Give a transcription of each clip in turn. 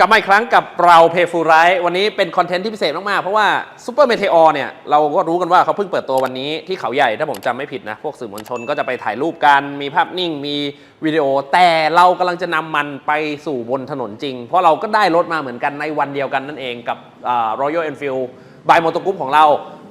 ลับมาอีกครั้งกับเราเพฟูไรวันนี้เป็นคอนเทนต์ที่พิเศษมาก ๆ เพราะว่าซูเปอร์เมเทอร์เนี่ย เราก็รู้กันว่าเขาเพิ่งเปิดตัววันนี้ที่เขาใหญ่ถ้าผมจำไม่ผิดนะ พวกสื่อมวลชนก็จะไปถ่ายรูปกัน มีภาพนิ่งมีวิดีโอ แต่เรากำลังจะนำมันไปสู่บนถนนจริง เพราะเราก็ได้รถมาเหมือนกันในวันเดียวกันนั่นเองกับอ่า Royal Enfield by Motor Group ของเรา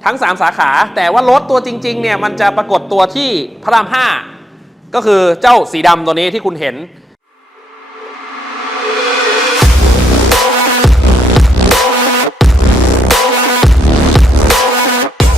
ทั้ง 3 สาขา แต่ว่ารถตัวจริง ๆ เนี่ยมันจะปรากฏตัวที่พระราม 5 ก็คือเจ้าสีดำตัวนี้ที่คุณเห็น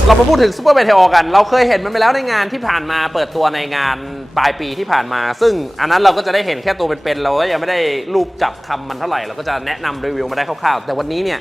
เรามาพูดถึงซูเปอร์เมเทอกัน เราเคยเห็นมันไปแล้วในงานที่ผ่านมาเปิดตัวในงานปลายปีที่ผ่านมา ซึ่งอันนั้นเราก็จะได้เห็นแค่ตัวเป็นๆเราก็ยังไม่ได้รูปจับคำมันเท่าไหร่ เราก็จะแนะนำรีวิวมาได้คร่าวๆ แต่วันนี้เนี่ย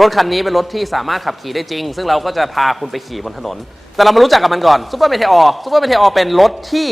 รถคันนี้เป็นรถที่สามารถขับขี่ได้จริง ซึ่งเราก็จะพาคุณไปขี่บนถนน แต่เรามารู้จักกับมันก่อนซูเปอร์เมเทอซูเปอร์เมเทอเป็นรถที่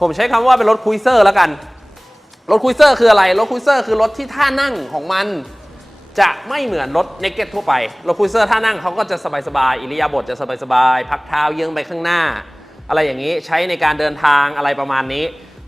ผมใช้คำว่าเป็นรถคุยเซอร์แล้วกันรถคุยเซอร์คืออะไรรถคุยเซอร์คือรถที่ท่านั่งของมัน จะไม่เหมือนรถเนกเก็ตทั่วไป รถคุยเซอร์ท่านั่งเขาก็จะสบายๆอิริยาบถจะสบายๆพักเท้าเยื้องไปข้างหน้า อะไรอย่างนี้ใช้ในการเดินทางอะไรประมาณนี้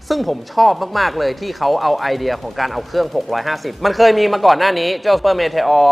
ซึ่งผมชอบมากๆเลยที่เขาเอาไอเดียของการเอาเครื่อง 650 มันเคยมีมาก่อนหน้านี้เจ้า Super Meteor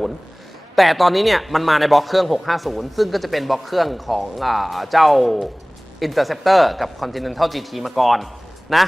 350 แต่ตอนนี้เนี่ยมันมาในบล็อกเครื่อง 650 ซึ่งก็จะเป็นบล็อกเครื่องของอเจ้า Interceptor กับ Continental GT มาก่อนนะ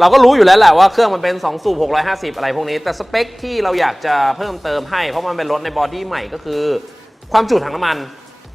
เราก็รู้อยู่แล้วแหละว่าเครื่องมันเป็น 2 สูบ 650 อะไรพวกนี้ แต่สเปคที่เราอยากจะเพิ่มเติมให้ เพราะมันเป็นรถในบอดี้ใหม่ก็คือ ความจุถังน้ำมัน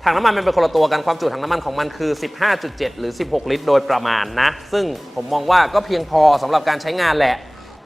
ถังน้ำมันมันเป็นคนละตัวกัน ความจุถังน้ำมันของมันคือ 15.7 หรือ 16 ลิตร โดยประมาณนะ ซึ่งผมมองว่าก็เพียงพอสำหรับการใช้งานแหละ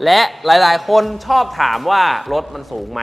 และหลายๆ คนชอบถามว่ารถมันสูงไหม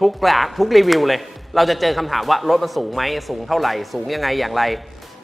ทุกหลากทุกรีวิวเลย เราจะเจอคำถามว่ารถมันสูงไหมสูงเท่าไหร่ สูงยังไงอย่างไร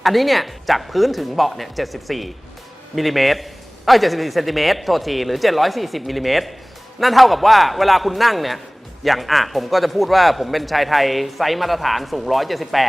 อันนี้เนี่ยจากพื้นถึงเบาะเนี่ย 74มิลลิเมตร เอ้ย74เซนติเมตรโทษทีหรือ 740มิลลิเมตรนั่นเท่ากับว่าเวลาคุณนั่งเนี่ยอย่างอะผมก็จะพูดว่าผมเป็นชายไทยไซส์มาตรฐานสูง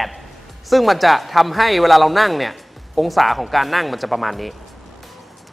178 ซึ่งมันจะทำให้เวลาเรานั่งเนี่ยองศาของการนั่งมันจะประมาณนี้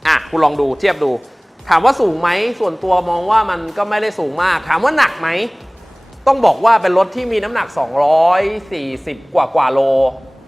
อะคุณลองดูเทียบดู ถามว่าสูงไหมส่วนตัวมองว่ามันก็ไม่ได้สูงมาก ถามว่าหนักไหมต้องบอกว่าเป็นรถที่มีน้ำหนัก 240 กว่ากว่าโล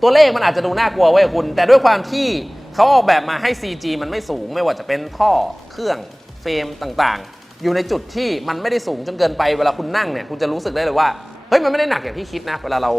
ตัวเลขมันอาจจะดูน่ากลัวไว้ยคุณ แต่ด้วยความที่ เขาออกแบบมาให้ CG มันไม่สูงไม่ว่าจะเป็นท่อเครื่องเฟรมต่างๆ อยู่ในจุดที่มันไม่ได้สูงจนเกินไปเวลาคุณนั่งเนี่ยคุณจะรู้สึกได้เลยว่าเฮ้ยมันไม่ได้หนักอย่างที่คิดนะ เวลาเรา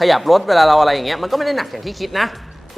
ขยับรถเวลาเราอะไรอย่างเงี้ยมันก็ไม่ได้หนักอย่างที่คิดนะ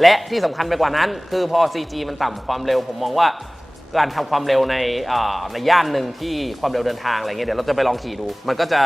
และที่สำคัญไปกว่านั้น คือพอ CG มันต่ำความเร็ว ผมมองว่าการทำความเร็วในอ่าในย่านหนึ่งที่ความเร็วเดินทางอะไรเงี้ยเดี๋ยวเราจะไปลองขี่ดู มันก็จะ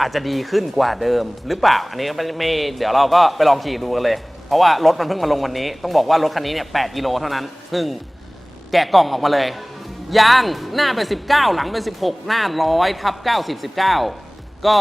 อาจจะดีขึ้นกว่าเดิมหรือเปล่า อันนี้ไม่ไม่เดี๋ยวเราก็ไปลองขี่ดูกันเลย เพราะว่ารถมันเพิ่งมาลงวันนี้ ต้องบอกว่ารถคันนี้เนี่ย8กิโลเท่านั้นเพิ่งแกะกล่องออกมาเลย ยางหน้าเป็น 19 หลังเป็น 16 หน้าร้อยทับ90 19 ก็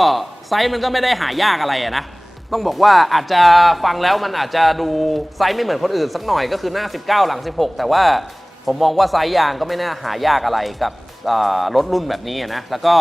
ไซส์มันก็ไม่ได้หายากอะไระนะต้องบอกว่าอาจจะฟังแล้วมันอาจจะดูไซส์ไม่เหมือนคนอื่นสักหน่อยก็คือหน้า 19 หลัง 16 แต่ว่าผมมองว่าไซส์ยางก็ไม่น่าหายากอะไรกับรถรุ่นแบบนี้นะแล้วก็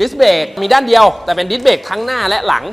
ดิสเบรกมีด้านเดียว แต่เป็นดิสเบรกทั้งหน้าและหลัง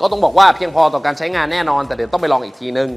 ก็ต้องบอกว่าเพียงพอต่อการใช้งานแน่นอน แต่เดี๋ยวต้องไปลองอีกทีนึง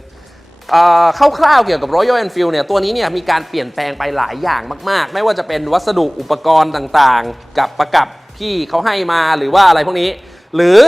เอ่อคร่าวๆเกี่ยวกับ Royal Enfield เนี่ยตัวนี้เนี่ยมีการเปลี่ยนแปลงไปหลายอย่างมาก ๆ ไม่ว่าจะเป็นวัสดุอุปกรณ์ต่างๆ กับประกับที่เขาให้มาหรือว่าอะไรพวกนี้ หรือ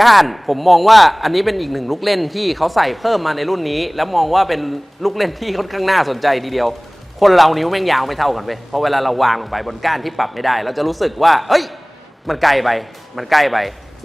ก้านผมมองว่าอันนี้เป็นอีกหนึ่งลูกเล่นที่เขาใส่เพิ่มมาในรุ่นนี้ แล้วมองว่าเป็นลูกเล่นที่ค่อนข้างน่าสนใจทีเดียว คนเรานิ้วแม่งยาวไม่เท่ากันเว้ยเพราะเวลาเราวางลงไปบนก้านที่ปรับไม่ได้ เราจะรู้สึกว่า เอ้ย มันไกลไปมันใกล้ไป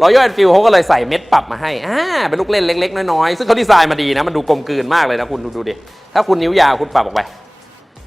Royal Enfield เขาก็เลยใส่เม็ดปรับมาให้อ่าเป็นลูกเล่นเล็ก ๆ น้อยๆ ซึ่งเขาดีไซน์มาดีนะ มันดูกลมกลืนมากเลยนะคุณดูดูดิ ถ้าคุณนิ้วยาวคุณปรับออกไป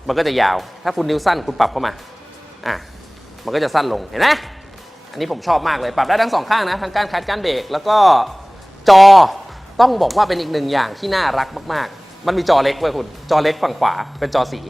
มันก็จะยาว ถ้าคุณนิ้วสั้นคุณปรับเข้ามาอะมันก็จะสั้นลงเห็นไหมอันนี้ผมชอบมากเลย ปรับได้ทั้งสองข้างนะ ทั้งการคัดการเบรกแล้วก็จอต้องบอกว่าเป็นอีกหนึ่งอย่างที่น่ารักมากๆ มันมีจอเล็กไว้ยคุณ จอเล็กฝั่งขวา เป็นจอสี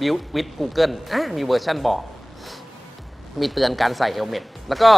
Build with Google อะมีเวอร์ชันบอก มีเตือนการใส่เฮลเมตแล้วก็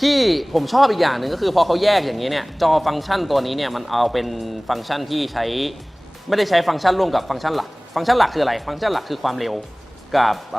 ที่ผมชอบอีกอย่างหนึ่งก็คือพอเขาแยกอย่างนี้เนี่ยจอฟังก์ชันตัวนี้เนี่ยมันเอาเป็นฟังก์ชันที่ใช้ ไม่ได้ใช้ฟังก์ชันร่วมกับฟังก์ชันหลัก ฟังก์ชันหลักคืออะไร ฟังก์ชันหลักคือความเร็วกับเ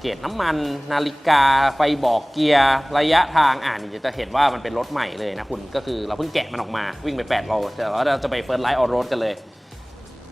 เกจน้ำมัน นาฬิกา ไฟบอกเกียร์ระยะทางอ่านนี่จะเห็นว่ามันเป็นรถใหม่เลยนะคุณก็คือเราเพิ่งแกะมันออกมาวิ่งไป8โลเดี๋ยวเราจะไปเฟิร์สไลท์ออโรดกันเลย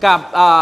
กับ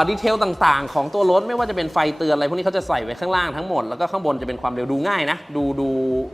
ดีเทลต่างๆ ของตัวรถไม่ว่าจะเป็นไฟเตือนอะไรพวกนี้เขาจะใส่ไว้ข้างล่างทั้งหมด แล้วก็ข้างบนจะเป็นความเร็วดูง่ายนะ ดูดู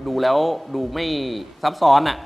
ดูแล้วดูไม่ซับซ้อนอะ่ะ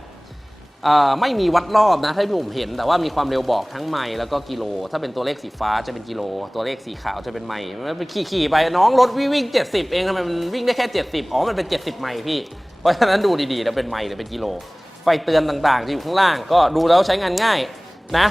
ไม่มีวัดรอบนะ ถ้าที่ผมเห็น แต่ว่ามีความเร็วบอกทั้งไมล์แล้วก็กิโล ถ้าเป็นตัวเลขสีฟ้าจะเป็นกิโล ตัวเลขสีขาวจะเป็นไมล์มันไปขี่ขี่ไปน้องรถวิ่งวิ่ง70เองทำไมมันวิ่งได้แค่70อ๋อมันเป็น70ไมล์พี่เพราะฉะนั้นดูดีๆแล้วเป็นไมล์หรือเป็นกิโล ไฟเตือนต่างๆจะอยู่ข้างล่าง ก็ดูแล้วใช้งานง่ายนะ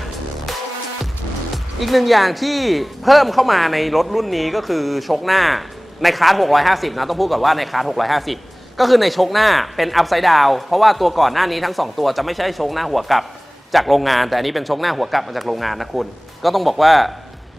อีกหนึ่งอย่างที่เพิ่มเข้ามาในรถรุ่นนี้ก็คือชคหน้าในคลาส650 นะต้องพูดก่อนว่าในคลาส650 ก็คือในชคหน้าเป็นอัพไซด์ดาวเพราะว่าตัวก่อนหน้านี้ทั้ง 2 ตัวจะไม่ใช่ชคหน้าหัวกลับจากโรงงาน แต่อันนี้เป็นชคหน้าหัวกลับมาจากโรงงานนะคุณ ก็ต้องบอกว่า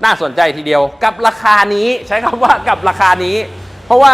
น่าสนใจทีเดียวกับราคานี้ใช้คำว่ากับราคานี้ เพราะว่า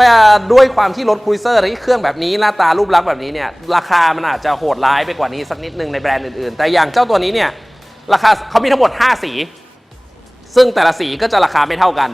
มาด้วยความที่รถคุยเซอร์ที่เครื่องแบบนี้หน้าตารูปลักษณ์แบบนี้เนี่ยราคามันอาจจะโหดร้ายไปกว่านี้สักนิดนึงในแบรนด์อื่นๆ แต่อย่างเจ้าตัวนี้เนี่ย ราคาเขามีทั้งหมด 5 สี ซึ่งแต่ละสีก็จะราคาไม่เท่ากัน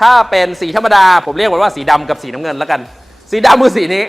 ถ้าเป็นสีธรรมดาผมเรียกมันว่าสีดำกับสีน้ำเงินแล้วกัน สีดำคือสีนี้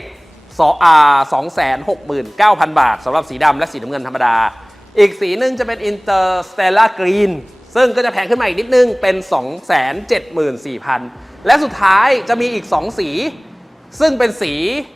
สองอ่าสองแสนหกหมื่นเก้าพันบาทสำหรับสีดำและสีน้ำเงินธรรมดา อีกสีหนึ่งจะเป็น Interstellar Green ซึ่งก็จะแพงขึ้นมาอีกนิดนึงเป็น 2 7 4 0 0 0 และสุดท้ายจะมีอีก 2 สี ซึ่งเป็นสี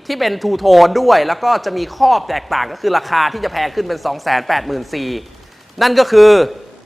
ที่เป็นทูโทนด้วย แล้วก็จะมีข้อแตกต่างก็คือราคาที่จะแพงขึ้นเป็น 2 8 4 0 0 0 นั่นก็คือ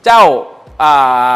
เจ้า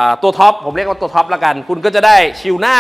าตัวท็อปผมเรียกว่าตัวท็อปละกัน คุณก็จะได้ชิวหน้า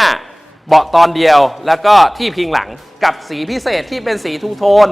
เบาะตอนเดียว แล้วก็ที่พิงหลังกับสีพิเศษที่เป็นสีทูโทน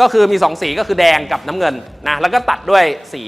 ก็คือมี 2 สีก็คือแดงกับน้ำเงินนะแล้วก็ตัดด้วยสี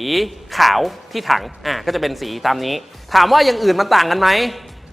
ขาวที่ถังอ่าก็จะเป็นสีตามนี้ ถามว่าอย่างอื่นมันต่างกันไหม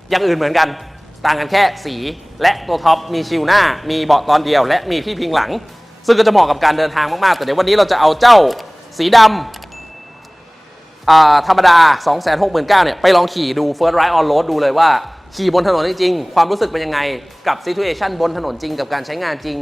อย่างอื่นเหมือนกันต่างกันแค่สีและตัวท็อปมีชิลหน้า มีเบาะตอนเดียว และมีที่พิงหลัง ซึ่งก็จะเหมาะกับการเดินทางมากๆ แต่เดี๋ยววันนี้เราจะเอาเจ้าสีดำอ่า ธรรมดา 2 6 9 0 0 0เนี่ยไปลองขี่ดู First Ride On Road ดูเลยว่า ขี่บนถนนจริงๆความรู้สึกเป็นยังไงกับซิทูเอชันบนถนนจริงกับการใช้งานจริง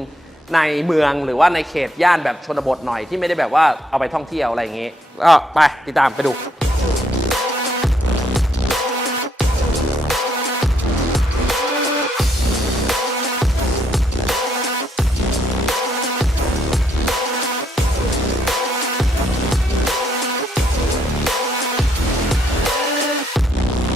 ในเมืองหรือว่าในเขตย่านแบบชนบทหน่อยที่ไม่ได้แบบว่าเอาไปท่องเที่ยวอะไรอย่างงี้ก็ไปติดตามไปดู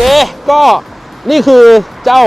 เค ก็นี่คือเจ้า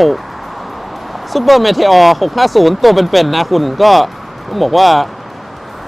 Super Meteor 650 ตัวเป็นๆนะคุณก็ต้องบอกว่า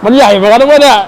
มันใหญ่เหมือนกันนะเว้ยเนี่ย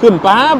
ขึ้นปั๊บ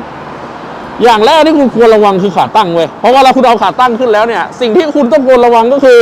อย่างแรกที่คุณควรระวังคือขาตั้งเว้ยเพราะว่าเราคุณเอาขาตั้งขึ้นแล้วเนี่ย สิ่งที่คุณต้องควรระวังก็คือ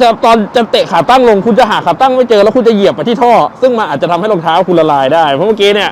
จะตอนจะเตะขาตั้งลง คุณจะหาขาตั้งไม่เจอแล้วคุณจะเหยียบไปที่ท่อ ซึ่งมันอาจจะทำให้รองเท้าคุณละลายได้ เพราะเมื่อกี้เนี่ย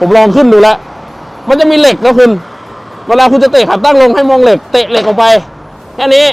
ผมลองขึ้นดูแล้ว มันจะมีเหล็กนะคุณ เวลาคุณจะเตะขาตั้งลงให้มองเหล็ก เตะเหล็กออกไป แค่นี้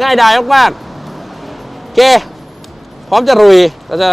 ง่ายดายมากๆโอเค พร้อมจะรุยเราจะ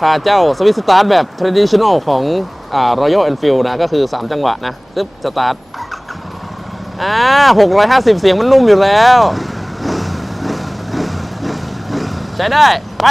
พาเจ้าสวิสสตาร์ทแบบ traditional ของอ่า Royal Enfield นะ ก็คือ 3 จังหวะนะปึ๊บสตาร์ทอ่า650 เสียงมันนุ่มอยู่แล้ว ใช้ได้ ไป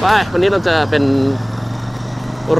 ไปวันนี้เราจะเป็น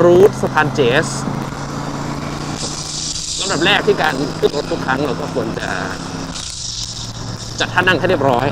รูทสะพานเจสลำดับแรกที่การขึ้นรถทุกครั้งเราก็ควรจะจัดท่านั่งให้เรียบร้อย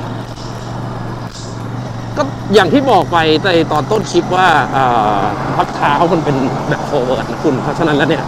ก็อย่างที่บอกไปในตอนต้นคลิปว่าพักเท้ามันเป็นแบบโฟเวิร์ดนะคุณ เพราะฉะนั้นแล้วเนี่ย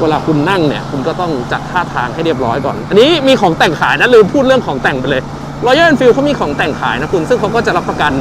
เวลาคุณนั่งเนี่ย คุณก็ต้องจัดท่าทางให้เรียบร้อยก่อน อันนี้มีของแต่งขายนะลืมพูดเรื่องของแต่งไปเลย Royal Enfield เขามีของแต่งขายนะคุณ ซึ่งเขาก็จะรับประกัน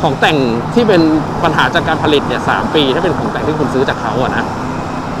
ของแต่งที่เป็นปัญหาจากการผลิตเนี่ยสามปี ถ้าเป็นของแต่งที่คุณซื้อจากเขาอะนะ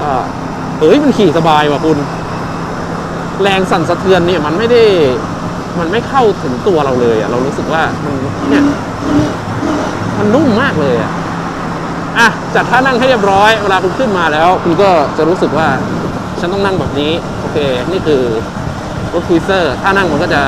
ก็เฮ้ยมันขี่สบายว่ะคุณ แรงสั่นสะเทือนเนี่ยมันไม่ได้ มันไม่เข้าถึงตัวเราเลยอะเรารู้สึกว่ามันเนี่ยมันนุ่มมากเลยอะอะจัดท่านั่งให้เรียบร้อย เวลาคุณขึ้นมาแล้ว คุณก็จะรู้สึกว่าฉันต้องนั่งแบบนี้ โอเค นี่คือรถคุยเซอร์ท่านั่งมันก็จะ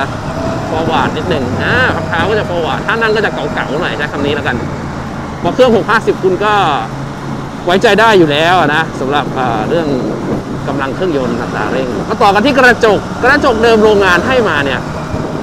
ฟอร์วาร์ดนิดหนึ่งอ่าพักเท้าก็จะฟอร์วาร์ดท่านั่งก็จะเก่าๆหน่อยใช้คำนี้แล้วกันพอเครื่อง 650 คุณก็ไว้ใจได้อยู่แล้วนะสำหรับเรื่องกำลังเครื่องยนต์อัตราเร่งมาต่อกันที่กระจกกระจกเดิมโรงงานให้มาเนี่ย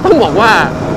ต้องบอกว่า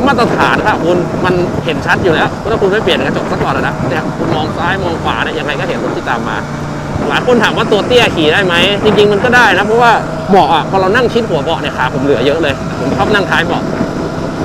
มาตรฐานครับคุณมันเห็นชัดอยู่แล้วถ้าคุณไม่เปลี่ยนกระจกซะก่อนนะเนี่ยคุณมองซ้ายมองขวาเนี่ยยังไงก็เห็นรถที่ตามมาหลายคนถามว่าตัวเตี้ยขี่ได้ไหมจริง ๆ มันก็ได้นะเพราะว่าเบาะอะพอเรานั่งชิดหัวเบาะเนี่ยขาผมเหลือเยอะเลยผมชอบนั่งท้ายเบาะ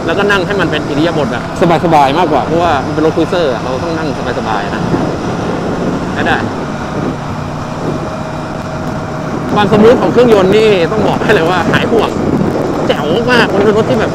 แล้วก็นั่งให้มันเป็นอิริยาบถแบบสบายๆมากกว่า เพราะว่ามันเป็นรถครูเซอร์เราต้องนั่งสบายๆนะได้ได้ความสมูทของเครื่องยนต์นี่ต้องบอกให้เลยว่าหายห่วงแจ๋วมากมันเป็นรถที่แบบ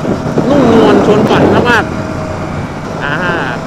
นุ่มนวลชนฝันมากๆอ่า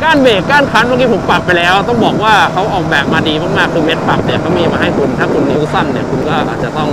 ก้านเบรกก้านคันเมื่อกี้ผมปรับไปแล้ว ต้องบอกว่าเขาออกแบบมาดีมากๆคือเม็ดปรับเนี่ยเขามีมาให้คุณ ถ้าคุณนิ้วสั้นเนี่ยคุณก็อาจจะต้อง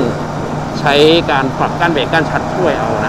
ใช้การปรับก้านเบรกก้านชัดช่วยเอานะ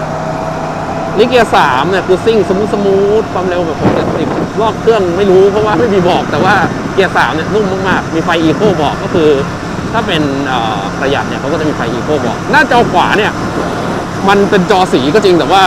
นี่เกียร์สามเนี่ยคือซิ่งสมูทสมูทความเร็วแบบผมจะติดรอบเครื่องไม่รู้เพราะว่าไม่มีบอก แต่ว่าเกียร์สามเนี่ยนุ่มมากๆ มีไฟอีโคบอกก็คือ ถ้าเป็นประหยัดเนี่ยเขาก็จะมีไฟอีโคบอก หน้าจอขวาเนี่ย มันเป็นจอสีก็จริงแต่ว่า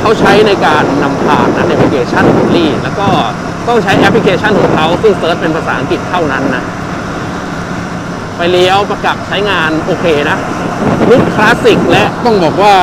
เขาใช้ในการนำทางนะ navigation only แล้วก็ต้องใช้แอปพลิเคชันของเขาซึ่งเซิร์ชเป็นภาษาอังกฤษเท่านั้นนะไปเลี้ยวประกับใช้งานโอเคนะรุ่นคลาสสิกและต้องบอกว่า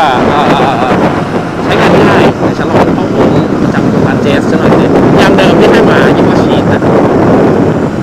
ช้งานง่ายเดี๋ยวฉันลองเข้าผมจับร้านเจสักหน่อยสิยางเดิมที่ให้มายี่ห้อชีสนะ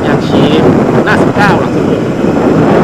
ยางชีสหน้า 19 หลัง16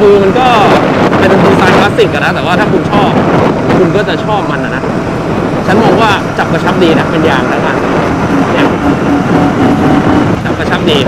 คือมันก็เป็นดีไซน์คลาสสิกอะนะ แต่ว่าถ้าคุณชอบ คุณก็จะชอบมันอะนะ ฉันมองว่าจับกระชับดีนะ เป็นยางแล้วกันเนี่ยจับกระชับดี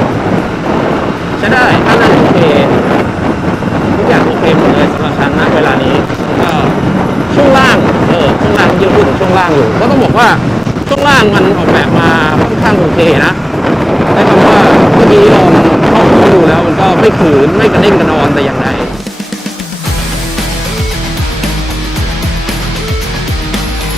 ใช้ได้ถ้านั่งโอเคทุกอย่างโอเคหมดเลยสำหรับฉันนะเวลานี้ก็ช่วงล่างเออช่วงล่างยังพูดถึงช่วงล่างอยู่ ก็ต้องบอกว่าช่วงล่างมันออกแบบมาค่อนข้างโอเคนะใช้คำว่าเมื่อกี้ลองเข้าดูแล้วมันก็ไม่ขืนไม่กระเด้งกระนอนแต่อย่างใด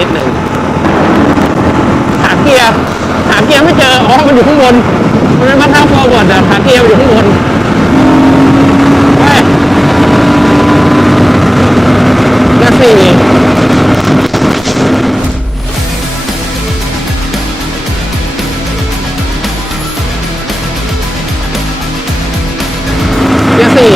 นิดหนึ่งหาเกียร์หาเกียร์ไม่เจออ๋อมันอยู่ข้างบนมันมาทางฟอร์เวิร์ดอะหาเกียร์อยู่ข้างบน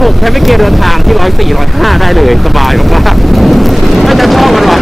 ดูเกียร์หกใช้ไม่เกียร์เดินทางที่ร้อยสี่ร้อยห้าได้เลย สบายมากๆน่าจะชอบมันว่ะ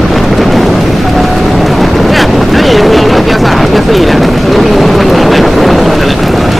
เนี่ยถ้าอย่างเมืองเกียร์สามเกียร์สี่เนี่ยมันมันมันมันเลยมันเลย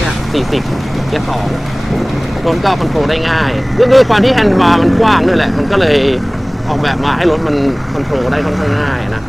เนี่ย40เกียร์สองรถก็คอนโทรลได้ง่ายด้วยด้วยความที่แฮนด์บาร์มันกว้างด้วยแหละ มันก็เลย ออกแบบมาให้รถมันคอนโทรลได้ค่อนข้างง่ายนะ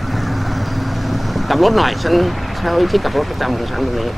กลับรถหน่อย ฉันใช้ที่กลับรถประจำของฉันตรงนี้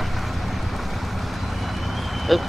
อึ๊บ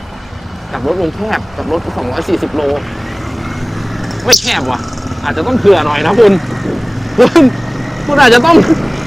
กลับรถวงแคบกลับรถ240 โล ไม่แคบว่ะ อาจจะต้องเผื่อหน่อยนะคุณคุณคุณอาจจะต้อง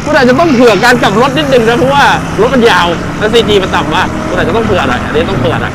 คุณอาจจะต้องเผื่อการกลับรถนิดนึงนะเพราะว่ารถมันยาวแล้วซีจีมันต่ำมากคุณอาจจะต้องเผื่อหน่อยอันนี้ต้องเผื่อหน่อย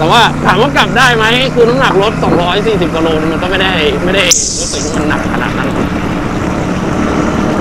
แต่ว่าถามว่ากลับได้ไหมคือน้ำหนักรถ 240กิโลมันก็ไม่ได้ไม่ได้รู้สึกว่ามันหนักขนาดนั้น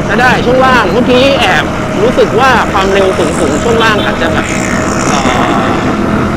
จะได้ช่วงล่างเมื่อกี้แอบรู้สึกว่าความเร็วสูงสูงๆช่วงล่างอาจจะแบบ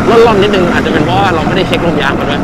ร่อล่อนๆนิดนึงอาจจะเป็นเพราะว่าเราไม่ได้เช็คลมยางมาด้วย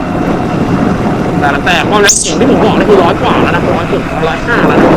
แต่แต่ความเร็วอย่งที่ผมบอกนี่คือร้อยกว่าแล้วนะร้อยจุดร้อยห้าแล้วนะ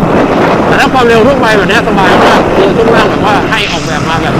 แต่ถ้าความเร็วทั่วไปแบบนี้สบายมากคือช่วงล่างแบบว่าให้ออกแบบมาแบบ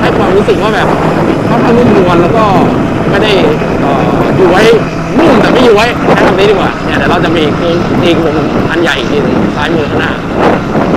ให้ความรู้สึกว่าแบบค่อนข้างนุ่มนวลแล้วก็ ไม่ได้อยู่ไว้นุ่มแต่ไม่อยู่ไว้ใช้คำนี้ดีกว่าเนี่ยเดี๋ยวเราจะมีค้งอีกวงอันใหญ่อีกทีนึงซ้ายมือข้างหน้า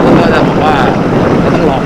ซึ่งก็จะบอกว่าต้องลอง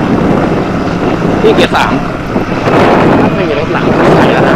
ที่เกียร์สามถ้าไม่มีรถหลังใช้แล้วนะ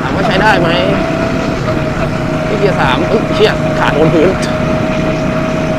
ถามว่าใช้ได้ไหมที่เกียร์สามเชี่ยขาดบนพื้น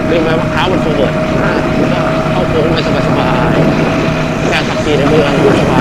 ลืมไปว่าเท้ามันโฟเวิร์ดอ่าก็เข้าโค้งไปสบายๆแค่ขับขี่ในเมืองสบาย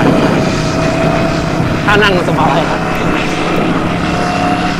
ถ้านั่งมันสบายครับ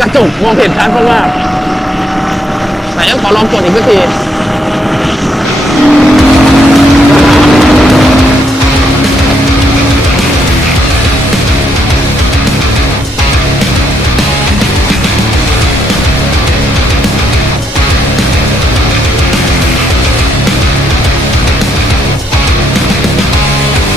กระจกมองเห็นชัดมากๆแต่ยังขอลองกดอีกสักที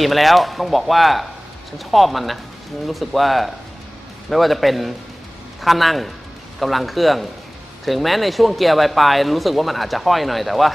ขี่มาแล้วต้องบอกว่าฉันชอบมันนะ ฉันรู้สึกว่าไม่ว่าจะเป็นท่านั่งกำลังเครื่อง ถึงแม้ในช่วงเกียร์ปลายๆรู้สึกว่ามันอาจจะห้อยหน่อย แต่ว่า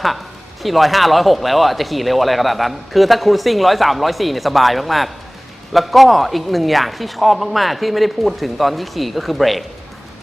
ที่ร้อยห้าร้อยหกแล้วอะจะขี่เร็วอะไรขนาดนั้น คือถ้าครูซิ่งร้อยสามร้อยสี่เนี่ยสบายมากๆ แล้วก็อีกหนึ่งอย่างที่ชอบมากๆ ที่ไม่ได้พูดถึงตอนที่ขี่ก็คือเบรก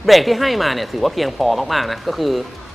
เบรกที่ให้มาเนี่ยถือว่าเพียงพอมากๆนะก็คือ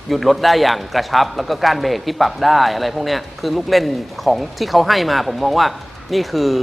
หยุดรถได้อย่างกระชับ แล้วก็การเบรกที่ปรับได้อะไรพวกเนี้ยคือลูกเล่นของที่เขาให้มาผมมองว่า นี่คือ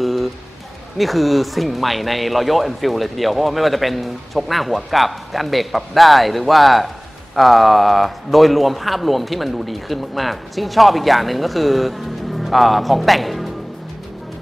นี่คือสิ่งใหม่ใน Royal Enfield เลยทีเดียว เพราะว่าไม่ว่าจะเป็นชกหน้าหัวกลับ การเบรกปรับได้หรือว่าโดยรวมภาพรวมที่มันดูดีขึ้นมากๆซึ่งชอบอีกอย่างหนึ่งก็คืออของแต่ง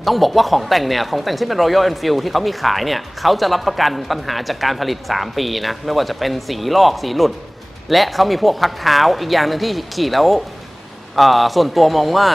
ต้องบอกว่าของแต่งเนี่ย ของแต่งที่เป็น Royal Enfield ที่เขามีขายเนี่ยเขาจะรับประกันปัญหาจากการผลิต 3 ปีนะ ไม่ว่าจะเป็นสีลอกสีหลุด และเขามีพวกพักเท้าอีกอย่างหนึ่งที่ขี่แล้วส่วนตัวมองว่า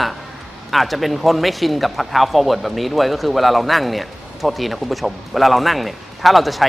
อาจจะเป็นคนไม่ชินกับพักเท้า forward แบบนี้ด้วย ก็คือเวลาเรานั่งเนี่ยโทษทีนะคุณผู้ชม เวลาเรานั่งเนี่ยถ้าเราจะใช้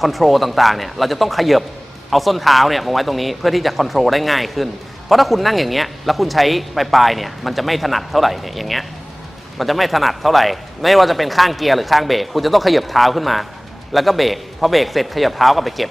คอนโทรลต่างๆเนี่ยเราจะต้องขยับเอาส้นเท้าเนี่ยมาไว้ตรงนี้เพื่อที่จะคอนโทรลได้ง่ายขึ้น เพราะถ้าคุณนั่งอย่างเงี้ยแล้วคุณใช้ปลายๆเนี่ยมันจะไม่ถนัดเท่าไหร่เนี่ยอย่างเงี้ยมันจะไม่ถนัดเท่าไหร่ ไม่ว่าจะเป็นข้างเกียร์หรือข้างเบรกคุณจะต้องขยับเท้าขึ้นมา แล้วก็เบรกพอเบรกเสร็จขยับเท้ากลับไปเก็บ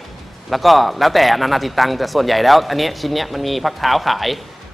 แล้วก็แล้วแต่นานาติตังแต่ส่วนใหญ่แล้ว อันนี้ชิ้นเนี้ยมันมีพักเท้าขาย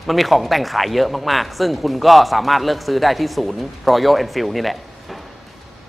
มันมีของแต่งขายเยอะมาก ๆ ซึ่งคุณก็สามารถเลือกซื้อได้ที่ศูนย์ Royal Enfield นี่แหละ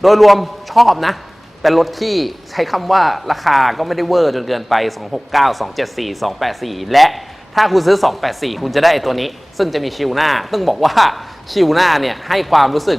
โดยรวมชอบนะ เป็นรถที่ใช้คำว่าราคาก็ไม่ได้เวอร์จนเกินไป 269 274 284 และถ้าคุณซื้อ 284 คุณจะได้ไอ้ตัวนี้ ซึ่งจะมีชิลหน้าต้องบอกว่าชิลหน้าเนี่ยให้ความรู้สึก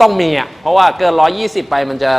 ต้องมีอะ เพราะว่าเกิน 120 ไปมันจะ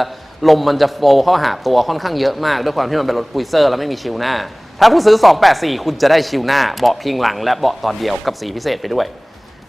ลมมันจะโฟลเข้าหาตัวค่อนข้างเยอะมาก ด้วยความที่มันเป็นรถคุยเซอร์ แล้วไม่มีชิลหน้า ถ้าคุณซื้อ 284 คุณจะได้ชิลหน้า เบาะพิงหลัง และเบาะตอนเดียวกับสีพิเศษไปด้วย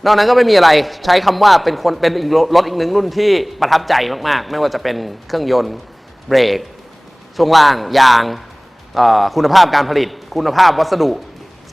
นอกนั้นก็ไม่มีอะไรใช้คำว่าเป็นคนเป็นอีกรถอีกหนึ่งรุ่นที่ประทับใจมากๆ ไม่ว่าจะเป็นเครื่องยนต์เบรก ช่วงล่างยางคุณภาพการผลิต คุณภาพวัสดุ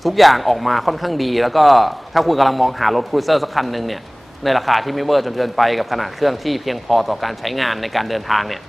ทุกอย่างออกมาค่อนข้างดี แล้วก็ถ้าคุณกำลังมองหารถครูเซอร์สักคันหนึ่งเนี่ยในราคาที่ไม่เวอร์จนเกินไปกับขนาดเครื่องที่เพียงพอต่อการใช้งานในการเดินทางเนี่ย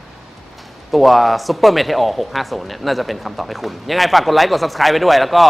ตัว Super Meteor 650 เนี่ยน่าจะเป็นคำตอบให้คุณ ยังไงฝากกดไลค์กด Subscribe ไปด้วย แล้วก็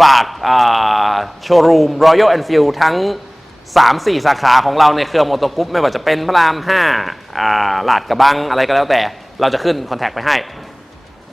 ฝากโชว์รูม Royal Enfield ทั้ง 3-4 สาขาของเราในเครือมอเตอร์กรุ๊ปไม่ว่าจะเป็นพระราม5อ่าลาดกระบังอะไรก็แล้วแต่ เราจะขึ้นคอนแทคไปให้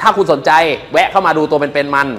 ถ้าคุณสนใจแวะเข้ามาดูตัวเป็นๆมัน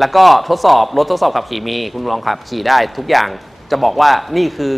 แล้วก็ทดสอบรถทดสอบขับขี่มี คุณลองขับขี่ได้ทุกอย่างจะบอกว่านี่คือ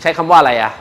ใช้คำว่าอะไรอะ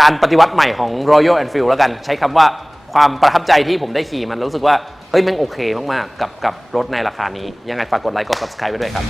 การปฏิวัติใหม่ของ Royal Enfield แล้วกันใช้คำว่า ความประทับใจที่ผมได้ขี่มันรู้สึกว่า เฮ้ยแม่งโอเคมากๆ กับกับรถในราคานี้ ยังไงฝากกดไลค์กด subscribe ไว้ด้วยครับ